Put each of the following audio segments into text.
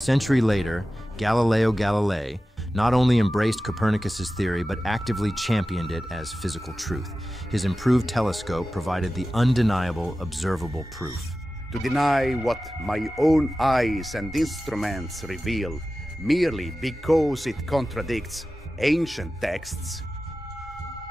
Century later, Galileo Galilei not only embraced Copernicus's theory but actively championed it as physical truth. His improved telescope provided the undeniable observable proof. To deny what my own eyes and instruments reveal merely because it contradicts ancient texts.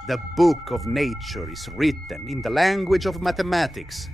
The book of nature is written in the language of mathematics.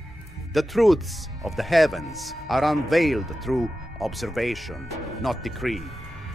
The truths of the heavens are unveiled through observation, not decree.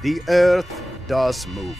The earth does move.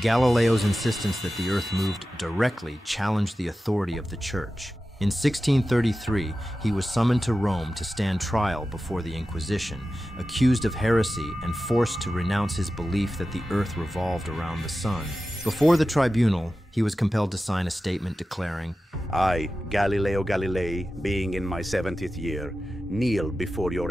Galileo's insistence that the earth moved directly challenged the authority of the church. In 1633, he was summoned to Rome to stand trial before the Inquisition, accused of heresy and forced to renounce his belief that the earth revolved around the sun. Before the tribunal, he was compelled to sign a statement declaring, I, Galileo Galilei, being in my 70th year, kneel before your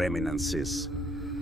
eminences.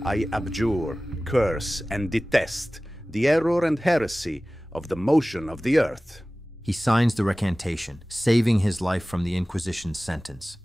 I abjure, curse, and detest the error and heresy of the motion of the earth. He signs the recantation, saving his life from the Inquisition's sentence.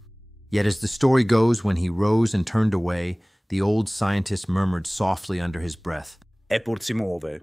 Yet as the story goes, when he rose and turned away, the old scientist murmured softly under his breath, E pur si muove,